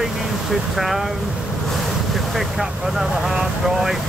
going into town to pick up another hard drive.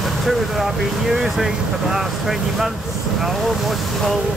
The two that I've been using for the last 20 months are almost full.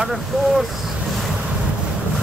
And of course,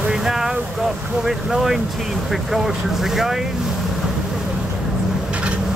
we now got COVID-19 precautions again.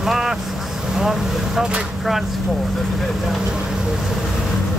Masks on public transport.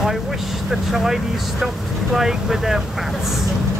I wish the Chinese stopped playing with their bats.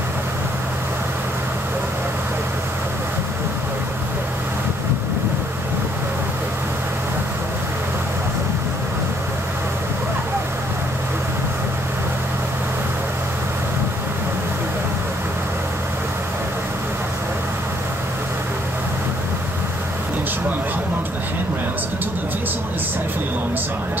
Safely alongside.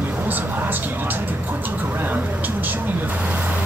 We also ask you to take a quick look around to ensure you have...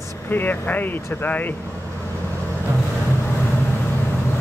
That's Pier A today.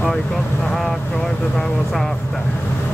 I got the hard drive that I was after.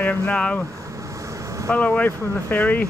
I am now well away from the ferry.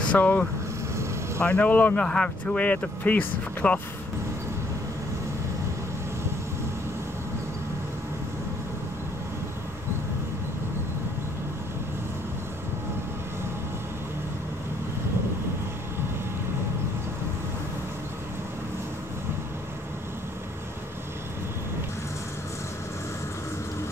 So I no longer have to wear the piece of cloth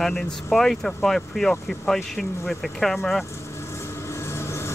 and in spite of my preoccupation with the camera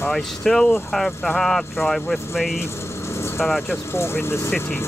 I still have the hard drive with me that I just bought in the city.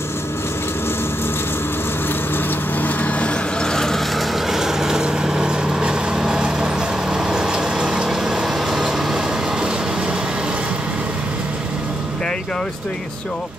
There he goes doing his job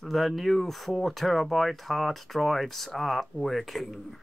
the new 4 terabyte hard drives are working.